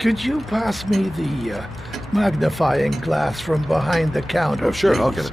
could you pass me the uh, magnifying glass from behind the counter? Oh, sure, I'll get it.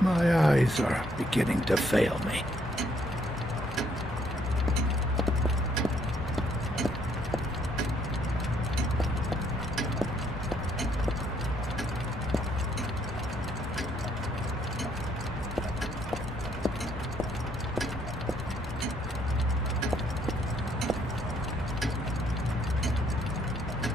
My eyes are beginning to fail me.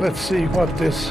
Let's see what this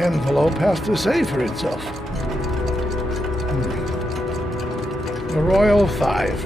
envelope has to say for itself. Hmm. The Royal Five.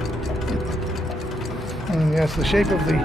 Hmm, yes, the shape of the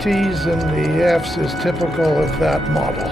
T's and the F's is typical of that model.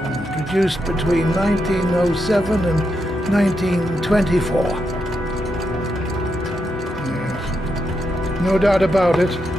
Hmm, Produced between 1907 and 1924. Yes. No doubt about it.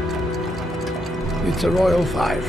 It's a Royal Five.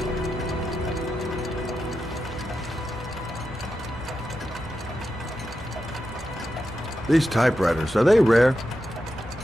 These typewriters, are they rare?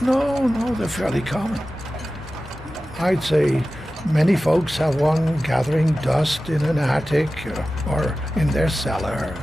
No, no, they're fairly common. I'd say many folks have one gathering dust in an attic or in their cellar.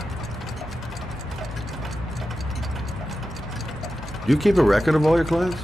Do you keep a record of all your clients?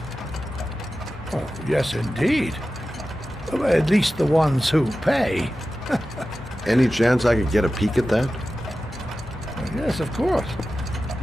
Oh, yes, indeed. At least the ones who pay. Any chance I could get a peek at that? Yes, of course.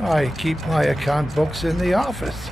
I keep my account books in the office.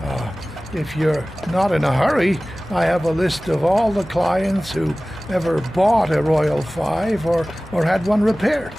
Uh, if you're not in a hurry, I have a list of all the clients who ever bought a Royal Five or, or had one repaired.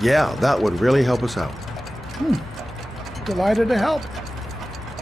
Yeah, that would really help us out. Delighted to help.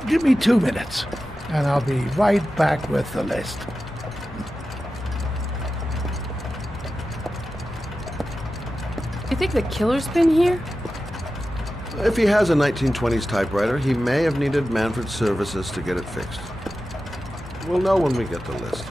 Give me two minutes, and I'll be right back with the list. Think the killer's been here? If he has a 1920s typewriter, he may have needed Manfred's services to get it fixed. We'll know when we get the list.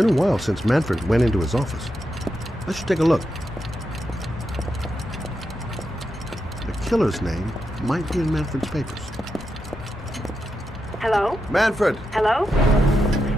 It's been a while since Manfred went into his office. I should take a look. The killer's name might be in Manfred's papers. Hello? Manfred! Hello?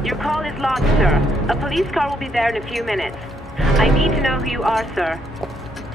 Your call is lodged, sir. A police car will be there in a few minutes. I need to know who you are, sir.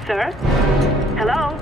Sir? Hello?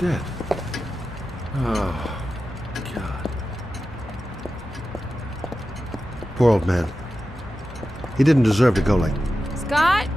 Dead. Oh, God. Poor old man. He didn't deserve to go like. Scott?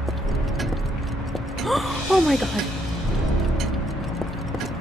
Oh my god.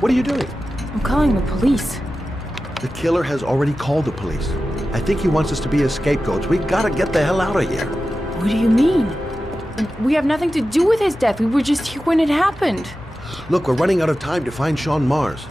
What are you doing? I'm calling the police. The killer has already called the police. I think he wants us to be his scapegoats. We gotta get the hell out of here. What do you mean? We have nothing to do with his death. We were just here when it happened. Look, we're running out of time to find Shaun Mars.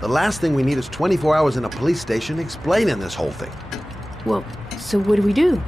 The last thing we need is 24 hours in a police station explaining this whole thing. Well, So what do we do?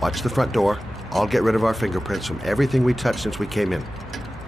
Watch the front door. I'll get rid of our fingerprints from everything we touched since we came in.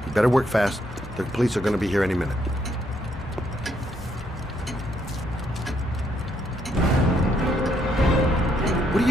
You better work fast. The police are going to be here any minute.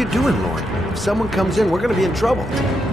You doing, Lauren? If someone comes in, we're going to be in trouble.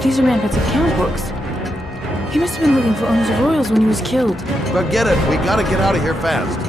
These are Manfred's account books. He must have been looking for owners of Royals when he was killed. Forget it. We got to get out of here fast.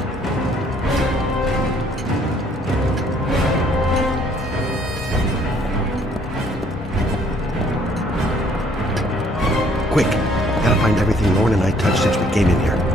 Quick! Gotta find everything Lauren and I touched since we came in here.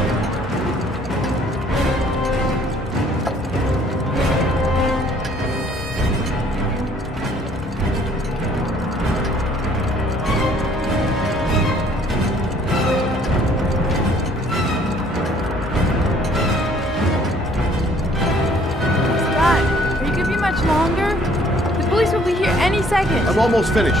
Here any second. I'm almost finished.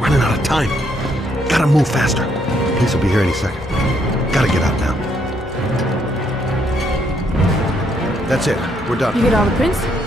Running out of time. Gotta move faster. Police will be here any second. Gotta get out now. That's it. We're done. You get all the prints?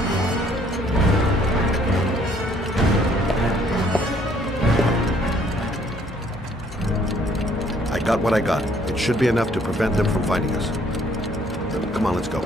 Got what I got. It should be enough to prevent them from finding us. Come on, let's go.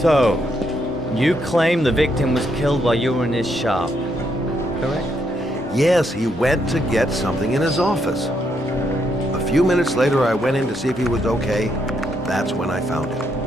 So, you claim the victim was killed while you were in his shop, correct? Yes, he went to get something in his office. A few minutes later, I went in to see if he was okay. That's when I found him.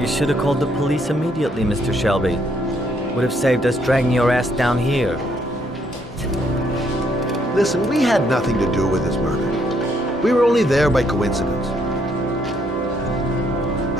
You should have called the police immediately, Mr. Shelby. Would have saved us dragging your ass down here. Listen, we had nothing to do with this murder. We were only there by coincidence.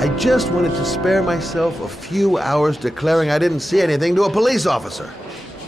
I just wanted to spare myself a few hours declaring I didn't see anything to a police officer.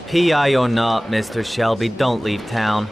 PI or not, Mr. Shelby, don't leave town.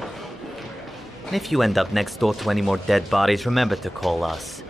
And if you end up next door to any more dead bodies, remember to call us.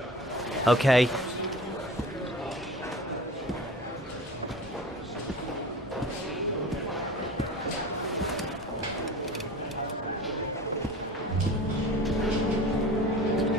Okay?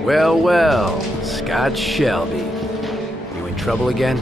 Well, well, Scott Shelby. Trouble again?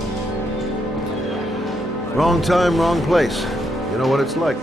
Wrong time, wrong place. You know what it's like.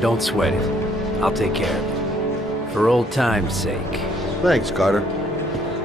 Don't sweat it. I'll take care of it. For old time's sake. Thanks, Carter.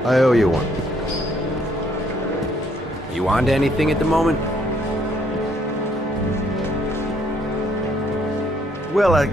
I owe you one. You on to anything at the moment? Well, I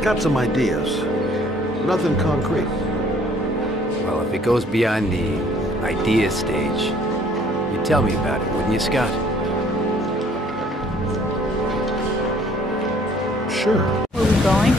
got some ideas. Nothing concrete. Well, if it goes beyond the idea stage, you'd tell me about it, wouldn't you, Scott? Sure. Where are we going?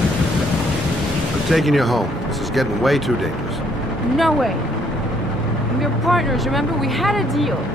I'm taking you home. This is getting way too dangerous. No way. We're partners, remember? We had a deal.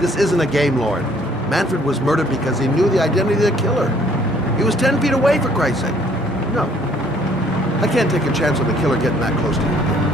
This isn't a game, Lauren. Manfred was murdered because he knew the identity of the killer. He was ten feet away, for Christ's sake. I can't take a chance on the killer getting that close to you again.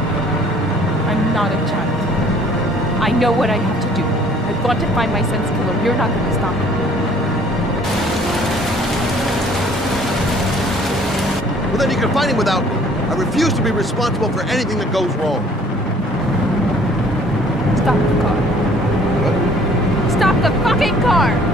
I'm not a child. I know what I have to do. I've got to find my sense killer. You're not going to stop me. Well, then you can find him without me. I refuse to be responsible for anything that goes wrong. Stop the car. Stop the fucking car!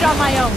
It on my own.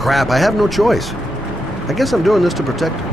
Crap, I have no choice. I guess I'm doing this to protect her.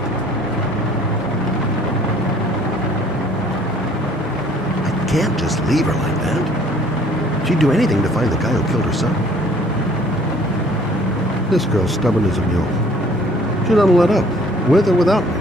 I can't just leave her like that. She'd do anything to find the guy who killed her son. This girl's stubborn as a mule. She doesn't let up, with or without me.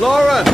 Laura!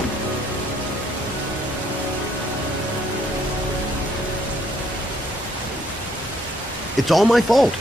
It's all my fault.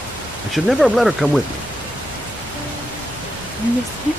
I should never have let her come with me. I miss him.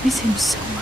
I Miss him so much.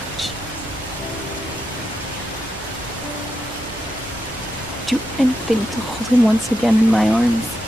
Do anything to hold him once again in my arms.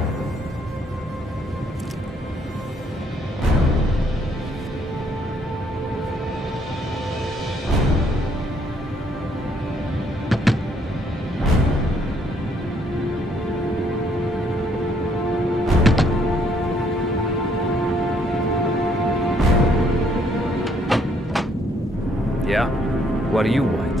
What do you want?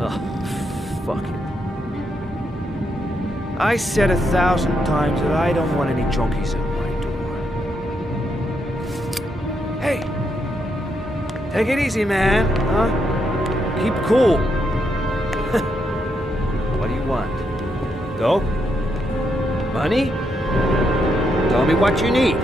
Oh, fuck it. I said a thousand times that I don't want any junkies at my door. Hey! Take it easy, man, huh? Keep cool. what do you want? Dope? Money? Tell me what you need.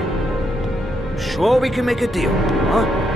Sure we can make a deal, huh?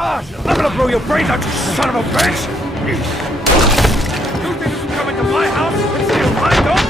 I'm gonna blow your brains out, you son of a bitch! You think you can come into my house and steal my dope?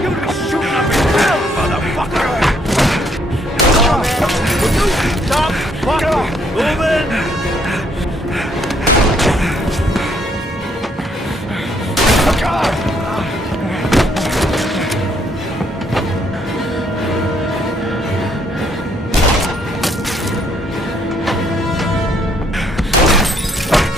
You're gonna be shooting up in hell, motherfucker! Would you stop fucking moving?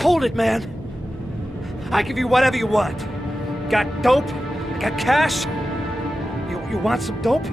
Hold it, man. I give you whatever you want. Got dope? Got cash? You, you want some dope?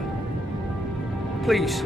Please.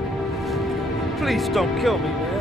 Please don't kill me, man.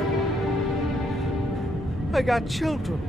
I got children.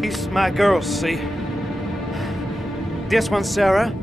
These my girls, see? This one, Sarah.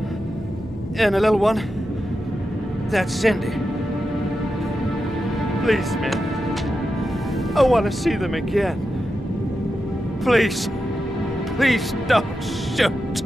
And a little one. That's Cindy. Please, man. I want to see them again. Please. Please don't shoot.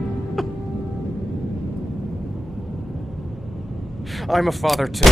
I'm a father too.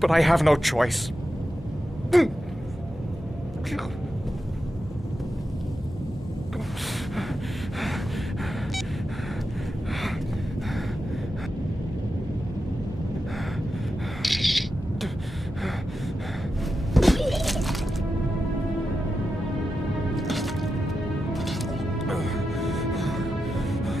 But I have no choice.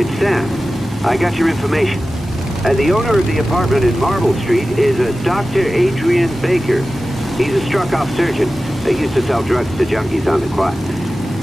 it's Sam. I got your information. Uh, the owner of the apartment in Marble Street is a Dr. Adrian Baker. He's a struck-off surgeon that used to sell drugs to junkies on the quad.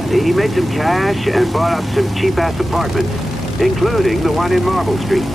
He made some cash and bought up some cheap-ass apartments, including the one in Marble Street.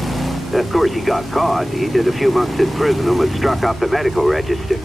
Of course, he got caught. He did a few months in prison and was struck off the medical register.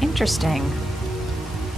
Interesting.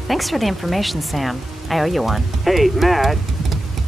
Thanks for the information, Sam. I owe you one. Hey, Matt,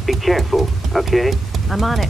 be careful, okay? I'm on it.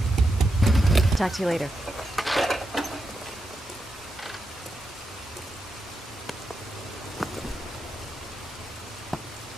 Talk to you later.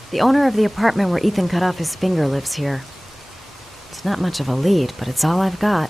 The owner of the apartment where Ethan cut off his finger lives here. It's not much of a lead, but it's all I've got.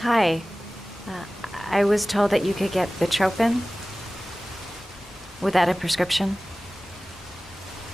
Hi. Uh, I was told that you could get Bitropin. Without a prescription?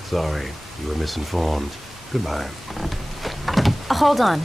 Sorry, you were misinformed. Goodbye. Hold on.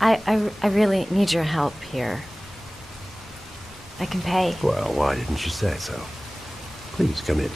I, I, I really need your help here. I can pay. Well, why didn't you say so? Please come in.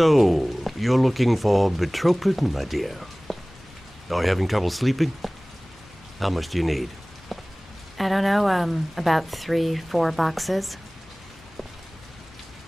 So, you're looking for Betropin, my dear? Are you having trouble sleeping? How much do you need? I don't know, um, about three, four boxes.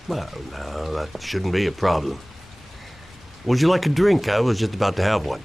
Well, no, that shouldn't be a problem. Would you like a drink? I was just about to have one.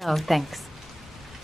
Oh, thanks.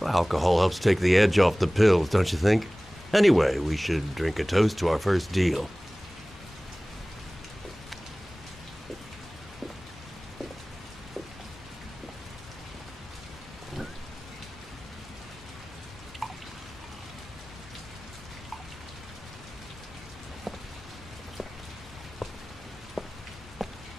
Well, alcohol helps take the edge off the pills, don't you think? Anyway, we should drink a toast to our first deal.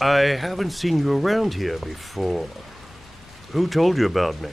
I haven't seen you around here before. Who told you about me?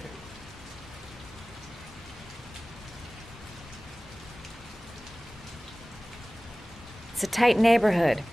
It's a tight neighborhood.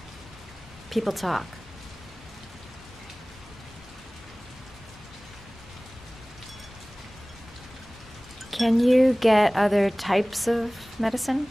People talk. Can you get other types of medicine?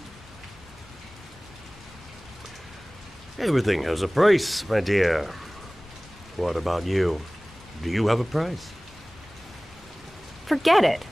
Everything has a price, my dear. What about you? Do you have a price? Forget it.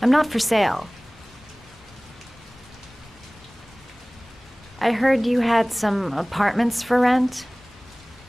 I'm not for sale. I heard you had some apartments for rent.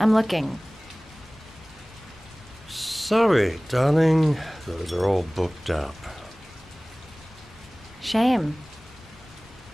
I'm looking. Sorry, darling. Those are all booked up. Shame.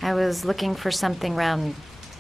I was looking for something round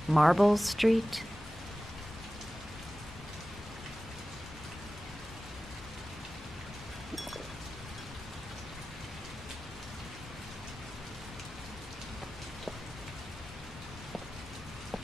Marble Street.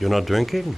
You're not drinking?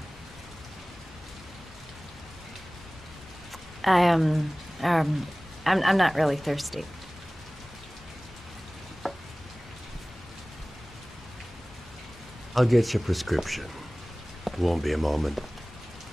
I am. Um, I'm, I'm not really thirsty. I'll get your prescription. Won't be a moment.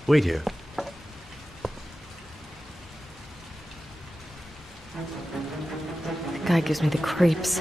Wait here. The guy gives me the creeps.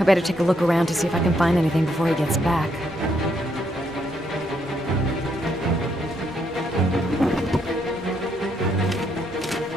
I better take a look around to see if I can find anything before he gets back.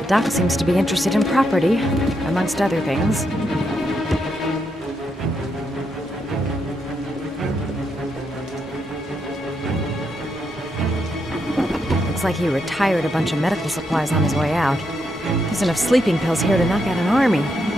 Doc seems to be interested in property, amongst other things. Looks like he retired a bunch of medical supplies on his way out. There's enough sleeping pills here to knock out an army.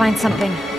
Find something.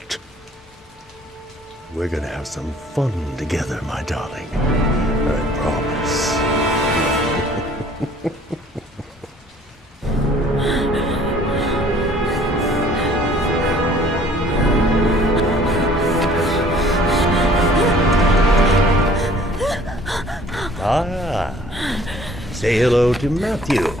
Matthew.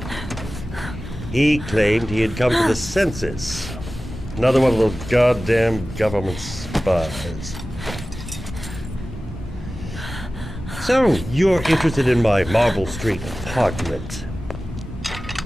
He claimed he had come to the census. Another one of those goddamn government spies. So, you're interested in my Marble Street apartment.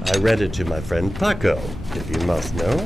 I rented it to my friend Paco, if you must know.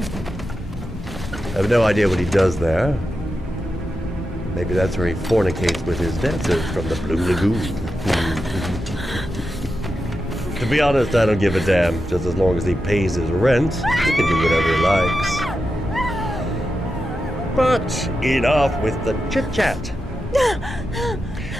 I have no idea what he does there. Maybe that's where he fornicates with his dancers from the Blue Lagoon. Hmm. To be honest, I don't give a damn. Just as long as he pays his rent, he can do whatever he likes. But enough with the chit chat.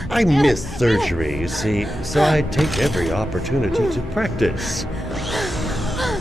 I miss surgery, you see, so I take every opportunity to practice.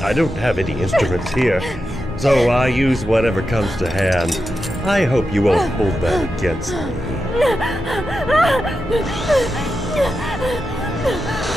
I don't have any instruments here, so I use whatever comes to hand. I hope you won't hold that against me.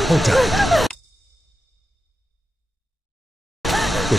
Hold tight.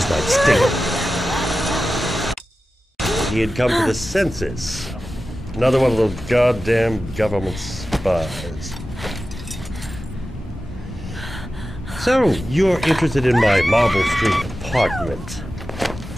Sting. He had come to the census. Another one of those goddamn government spies. So, you're interested in my Marble Street apartment.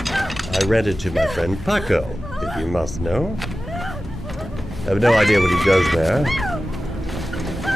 I rented it to my friend Paco, if you must know. I have no idea what he does there.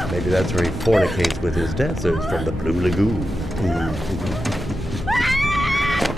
Maybe that's where he fornicates with his dancers from the Blue Lagoon. to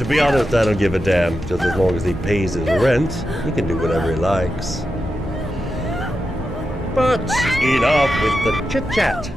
be honest, I don't give a damn. Just as long as he pays his rent, he can do whatever he likes. But enough with the chit chat.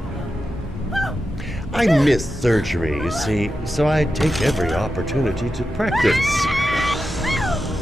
I miss surgery, you see, so I take every opportunity to practice.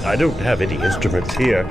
I don't have any instruments here,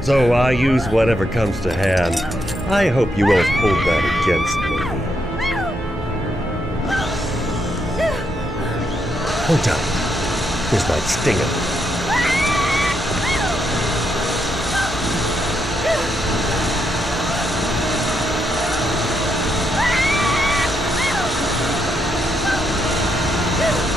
so I use whatever comes to hand. I hope you won't hold that against me. Hold on. This might sting him.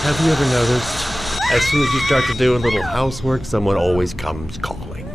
Have you ever noticed? As soon as you start to do a little housework, someone always comes calling.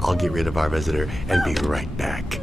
I'll get rid of our visitor and be right back.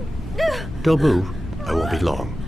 Don't move. I won't be long.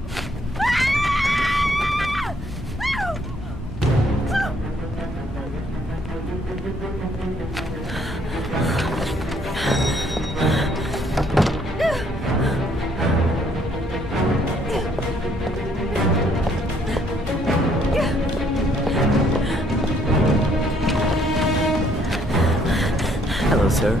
Sir.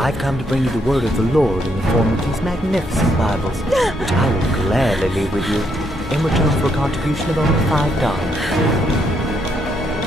I've come to bring you the word of the Lord in the form of these magnificent Bibles, which I will gladly leave with you in return for a contribution of only five dollars.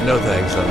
No thanks, son.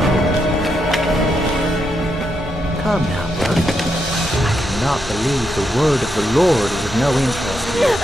Come now, brother. I cannot believe the word of the Lord is of no interest to you.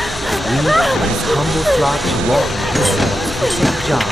We, this humble flock, should walk in this road for St. John.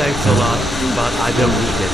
Thanks a lot, but I don't need it.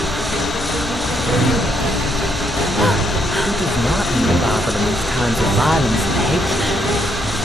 He does not mean Bible in these times of violence and hatred.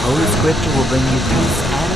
Holy Scripture will bring you peace and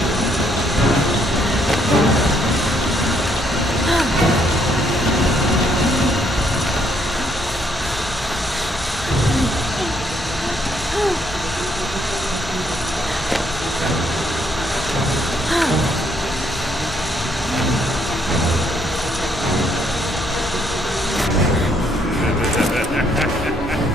peace.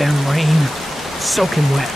Goddamn rain. Soaking wet.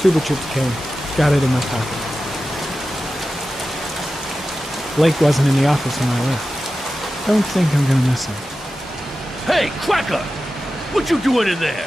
Super chips came. Got it in my pocket. Blake wasn't in the office when I left. Don't think I'm gonna miss him. Hey, Cracker! What you doing in there?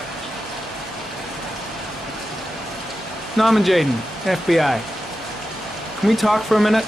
Norman Jayden, FBI. Can we talk for a minute?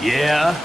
Yeah?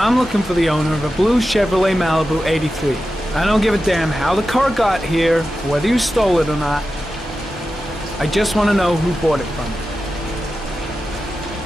I'm looking for the owner of a blue Chevrolet Malibu 83. I don't give a damn how the car got here, whether you stole it or not. I just want to know who bought it from you.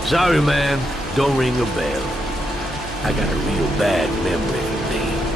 Sorry, man. Don't ring a bell. I got a real bad memory for names.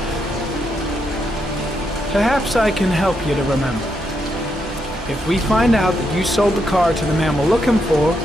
Perhaps I can help you to remember. If we find out that you sold the car to the man we're looking for,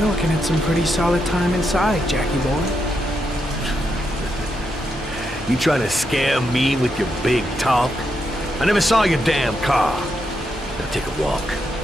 you're looking at some pretty solid time inside, Jackie boy. You trying to scare me with your big talk? I never saw your damn car. Now take a walk.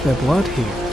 There blood here?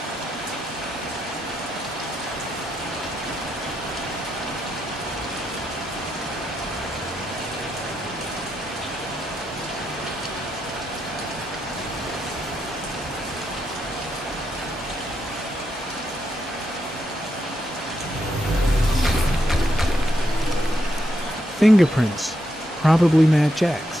Fingerprints. Probably Mad Jack's.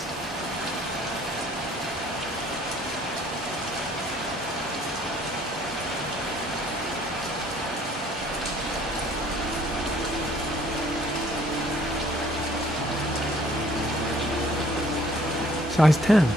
Size 10.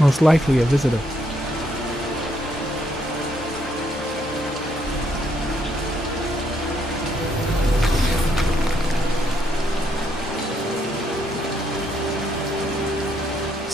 Most likely a visitor.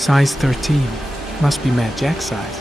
Size 13. Must be Mad Jack's size.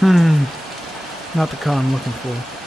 Hmm. Not the car I'm looking for.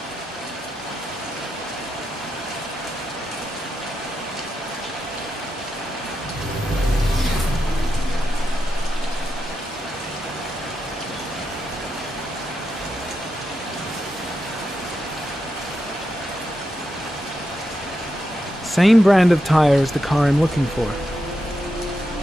Same brand of tire as the car I'm looking for.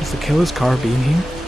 Is the killer's car being here?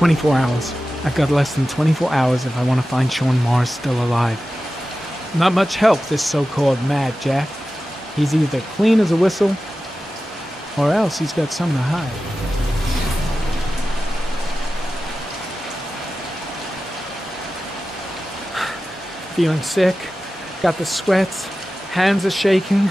Twenty-four hours. I've got less than 24 hours if I want to find Shaun Mars still alive. Not much help, this so-called Mad Jack. He's either clean as a whistle, or else he's got something to hide. Feeling sick, got the sweats, hands are shaking.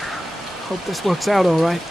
Hope this works out all right.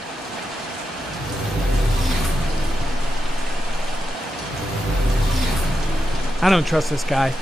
I don't trust this guy.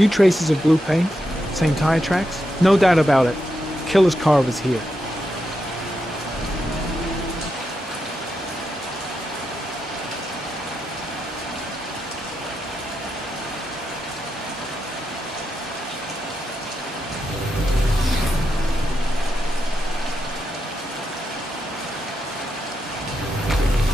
Few traces of blue paint, same tire tracks. No doubt about it. Killer's car was here.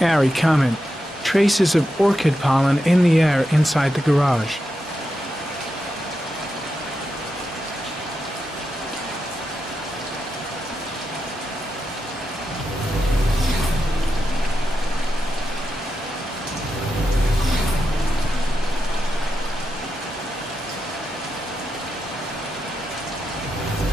ARI, comment. Traces of orchid pollen in the air inside the garage.